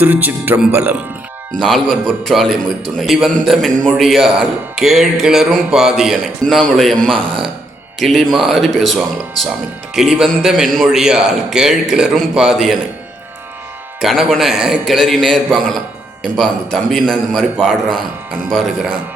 திருச்சிற்றம்பலம். நால்வர் பொற்றாலே முத்துணை வந்த மென்மொழியால் கேழ்கிளரும் பாதியனை உண்ணாமலை அம்மா கிளி மாதிரி பேசுவாங்க சாமி. கிளிவந்த மென்மொழியால் கேழ்கிளரும் பாதியனை கணவனை கிளறினே இருப்பாங்களாம். எம்பா அந்த தம்பி என்ன இந்த மாதிரி பாடுறான் அன்பாக இருக்கிறான்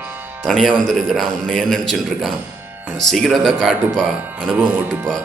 தனியாக வந்திருக்கிறான் உன்னையே நினச்சிட்டு இருக்கான் அவன் சீக்கிரத்தை காட்டுப்பா அனுபவம் ஓட்டுப்பா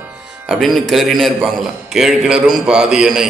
அப்படின்னு கிளறினே இருப்பாங்களாம். கேழ்கிளரும் பாதியனை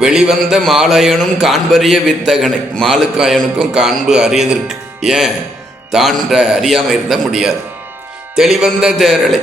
வெளிவந்த மாலயனும் காண்பறிய வித்தகனை. மாலுக்காயனுக்கும் காண்பு அறியதற்கு ஏன்? தான்ற அறியாமல் இருந்தால் முடியாது. தெளிவந்த தேரலை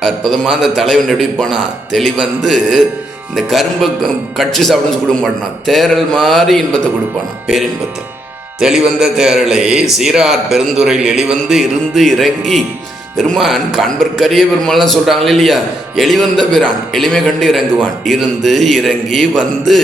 அற்புதமாக அந்த தலைவன் எப்படி போனால் தெளிவந்து இந்த கரும்பு கட்சி சாப்பிடும் கொடுக்க மாட்டான். தேரல் மாதிரி இன்பத்தை கொடுப்பானா பேரின்பத்தை. தெளிவந்த தேரலை சீரார் பெருந்துறையில் எளிவந்து இருந்து இறங்கி பெருமான் காண்பற்கரிய பெருமாள்லாம் சொல்கிறாங்களே இல்லையா? எளிவந்த பிரான் எளிமை கண்டு இறங்குவான். இருந்து இறங்கி வந்து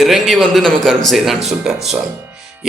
இறங்கி வந்து நமக்கு அருள் செய்தான்னு சொல்கிறார் சுவாமி.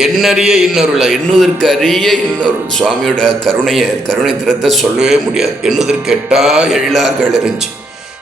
எண்ணறிய இன்னொருள எண்ணுதற்கு அறிய இன்னொரு சுவாமியோட கருணையை கருணை திறத்தை சொல்லவே முடியாது. எண்ணுவதற்கு எட்டா எழிலார்கள் இருந்துச்சு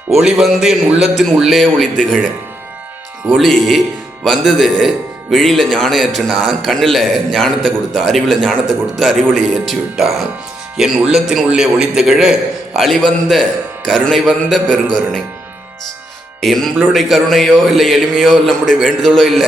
ஒளி வந்து என் உள்ளத்தின் உள்ளே ஒளி திகழ ஒளி வந்தது வெளியில் ஞானம் ஏற்றினா கண்ணில் ஞானத்தை கொடுத்தான் அறிவில் ஞானத்தை கொடுத்து அறிவொளி ஏற்றி விட்டான் என் உள்ளத்தின் உள்ளே ஒளி அழிவந்த கருணை வந்த பெருங்கருணை. நம்மளுடைய கருணையோ இல்லை எளிமையோ இல்லை நம்முடைய வேண்டுதலோ இல்லை.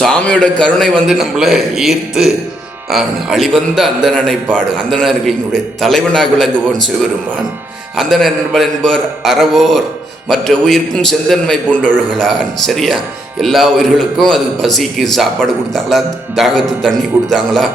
சுவாமியோட கருணை வந்து நம்மளை ஈர்த்து ஆஹ், அழிவந்த அந்தணனை பாடு. அந்தணர்களினுடைய தலைவனாக விளங்குவோன் சிவபெருமான் அந்தணர் என்பவர் என்பவர் அறவோர். மற்ற உயிர்க்கும் செந்தன்மை பூண்டொழுகலான். சரியா? எல்லா உயிர்களுக்கும் அது பசிக்கு சாப்பாடு கொடுத்தாங்களா? தாகத்து தண்ணி கொடுத்தாங்களா?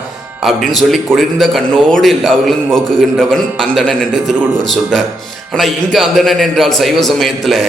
அப்படின்னு சொல்லி குளிர்ந்த கண்ணோடு எல்லாவர்களும் நோக்குகின்றவன் அந்தணன் என்று திருவள்ளுவர் சொல்றார். ஆனால் இங்கே அந்தணன் என்றால் சைவ சமயத்தில்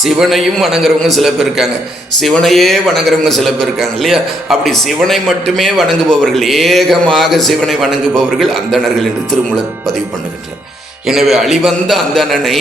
சிவனையும் வணங்குறவங்க சில பேர் இருக்காங்க. சிவனையே வணங்குறவங்க சில பேர் இருக்காங்க இல்லையா? அப்படி சிவனை மட்டுமே வணங்குபவர்கள் ஏகமாக சிவனை வணங்குபவர்கள் அந்தணர்கள் என்று திருமூலர் பதிவு பண்ணுகின்றார். எனவே அழிவந்த அந்தணனை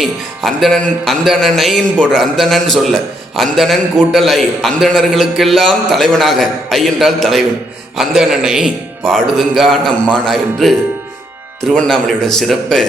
அந்தணன் அந்தணனைன்னு போடுற அந்தணன் சொல்ல அந்தணன் கூட்டல் ஐ அந்தணர்களுக்கெல்லாம் தலைவனாக ஐ என்றால் தலைவன். அந்தணனை பாடுதுங்கா நம்மானா என்று திருவண்ணாமலையோட சிறப்பை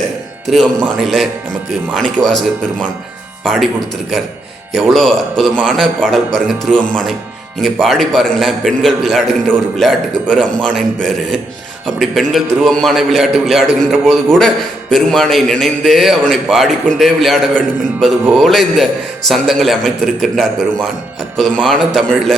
திருவம்மானில் நமக்கு மாணிக்க வாசகர் பெருமான் பாடி கொடுத்துருக்கார். எவ்வளோ அற்புதமான பாடல் பாருங்கள் திருவம்மானை. நீங்கள் பாடி பாருங்களேன் பெண்கள் விளையாடுகின்ற ஒரு விளையாட்டுக்கு பேர் அம்மானைன்னு பேர். அப்படி பெண்கள் திருவம்மானை விளையாட்டு விளையாடுகின்ற போது கூட பெருமானை நினைந்தே அவனை பாடிக்கொண்டே விளையாட வேண்டும் என்பது போல இந்த சந்தங்களை அமைத்திருக்கின்றார் பெருமான். அற்புதமான தமிழில்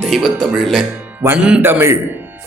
தெய்வத்தமிழில் வண்டமிழ்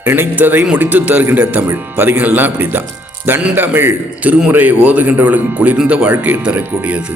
நினைத்ததை முடித்து தருகின்ற தமிழ். பதிகங்கள்லாம் அப்படிதான். தண்டமிழ் திருமுறையை ஓதுகின்றவர்களுக்கு குளிர்ந்த வாழ்க்கையை தரக்கூடியது.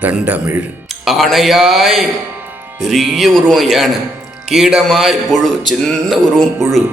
தண்டமிழ். ஆணையாய் பெரிய உருவம் யானை கீடமாய் புழு சின்ன உருவம் புழு.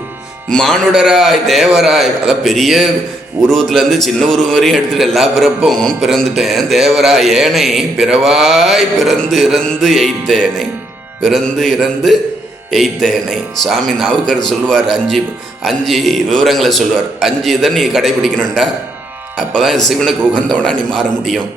மானுடராய் தேவராய் அதான் பெரிய உருவத்துலேருந்து சின்ன உருவம் வரையும் எடுத்துட்டு எல்லா பிறப்பும் பிறந்துட்டேன். தேவராய் ஏனை பிறவாய் பிறந்து இறந்து எய்த்தேனை. பிறந்து இறந்து எய்த்தேனை. சாமி நாவுக்கர் சொல்லுவார் அஞ்சு அஞ்சு விவரங்களை சொல்லுவார். அஞ்சு இதை நீ கடைபிடிக்கணும்டா. அப்போ தான் சிவனுக்கு உகந்தவனா நீ மாற முடியும்.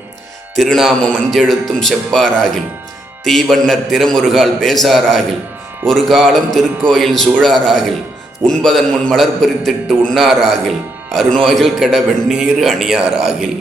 திருநாமம் அஞ்செழுத்தும் செப்பாராகில். தீவண்ணர் திருமுருகால் பேசாராகில். ஒரு காலம் திருக்கோயில் சூழாராகில் உண்பதன் முன் மலர் பறித்திட்டு உண்ணாராகில் அருநோய்கள் கெட வெந்நீர் அணியாராகில்.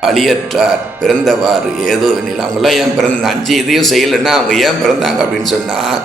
அழியற்றார் பிறந்தவாறு ஏதோ வெண்ணில் அவங்களாம் ஏன் பிறந்த அஞ்சு இதையும் செய்யலைன்னா அவங்க ஏன் பிறந்தாங்க அப்படின்னு சொன்னால்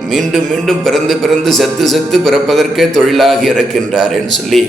மீண்டும் மீண்டும் பிறந்து பிறந்து செத்து செத்து பிறப்பதற்கே தொழிலாகி இறக்கின்றார்ன்னு சொல்லி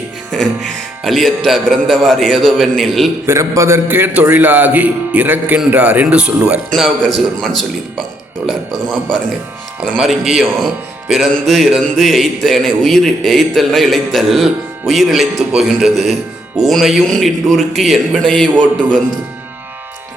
அழியற்றார் பிறந்தவார் ஏதோவெண்ணில் பிறப்பதற்கே தொழிலாகி இறக்கின்றார் என்று சொல்லுவார். திருநாவுக்கரசு பெருமான் சொல்லியிருப்பாங்க. எவ்வளோ அற்புதமாக பாருங்கள் அந்த மாதிரி இங்கேயும் பிறந்து இறந்து எய்த்தேனை உயிர் எய்த்தல்னா இழைத்தல் உயிர் இழைத்து போகின்றது. ஊனையும் இன்றூருக்கு என்பினையை ஓட்டு வந்து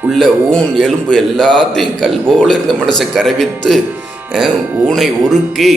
உள்ள ஊன் எலும்பு எல்லாத்தையும் கல்போல் இருந்த மனசை கரவித்து ஊனை உருக்கி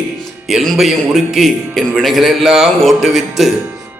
எலும்பையும் உருக்கி என் வினைகளெல்லாம் ஓட்டுவித்து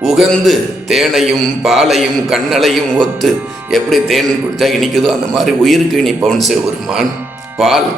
உகந்து தேனையும் பாலையும் கண்ணலையும் ஒத்து எப்படி தேன் குடித்தா இனிக்குதோ அந்த மாதிரி உயிருக்கு இனிப்பவன் சிவபெருமான். பால்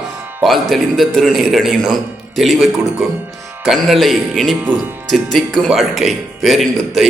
பால் தெளிந்த திருநீர் அணியினும் தெளிவை கொடுக்கும். கண்ணலை இனிப்பு சித்திக்கும் வாழ்க்கை பேரின்பத்தை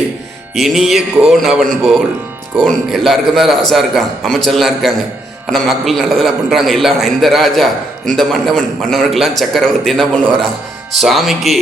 இனிய கோன் அவன் போல். கோன் எல்லாருக்கும் தான் ராசா இருக்கான் அமைச்சர்லாம் இருக்காங்க. ஆனால் மக்கள் நல்லதெல்லாம் பண்ணுறாங்க இல்லை ஆனால் இந்த ராஜா இந்த மன்னவன் மன்னவனுக்கெல்லாம் சக்கரவர்த்தி என்ன பண்ணுவாரான் சுவாமிக்கு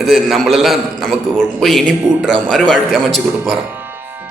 இது நம்மளெல்லாம் நமக்கு ரொம்ப இனிப்பு ஊட்டுற மாதிரி வாழ்க்கை அமைச்சு கொடுப்பாராம்.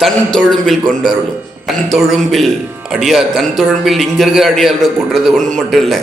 தன் தொழும்பில் கொண்டு அருளும் தன் தொழும்பில் அடியா தன் தொழும்பில் இங்கே இருக்கிற அடியாரோட கூட்டுறது ஒன்று மட்டும் இல்லை.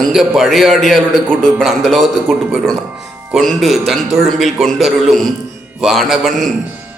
அங்கே பழைய அடியாரோட கூட்டு இப்போ அந்த லோகத்தை கூட்டு போயிடணும் கொண்டு தன் தொழும்பில் கொண்டருளும். வானவன்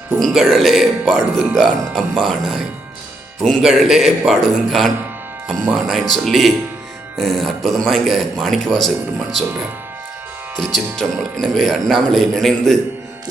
பூங்கழலே பாடுதுங்கான் அம்மானாய். பூங்கழலே பாடுதுங்கான் அம்மானாய்ன்னு சொல்லி அற்புதமாக இங்கே மாணிக்கவாச பெருமான் சொல்கிறார் திருச்சிற்றம்பலம். எனவே அண்ணாமலையை நினைந்து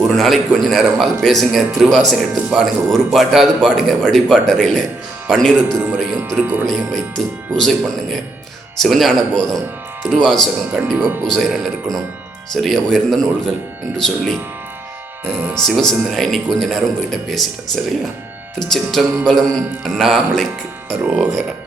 ஒரு நாளைக்கு கொஞ்ச நேரமாவது பேசுங்க திருவாசம் எடுத்து பாடுங்க. ஒரு பாட்டாவது பாடுங்க வழிபாட்டறையில் பன்னிரு திருமுறையும் திருக்குறளையும் வைத்து பூஜை பண்ணுங்க. சிவஞான போதம் திருவாசகம் கண்டிப்பாக பூசைகள் இருக்கணும். சரியா உயர்ந்த நூல்கள் என்று சொல்லி சிவசிந்தனை இன்னைக்கு கொஞ்ச நேரம் உங்ககிட்ட பேசிட்டேன். சரியா? திருச்சிற்றம்பலம் அண்ணாமலைக்கு அரோகரம்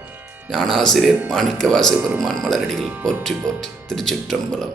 ஞானாசிரியர் மாணிக்கவாச பெருமான் மலரடிகள் போற்றி போற்றி திருச்சிற்றம்பலம்.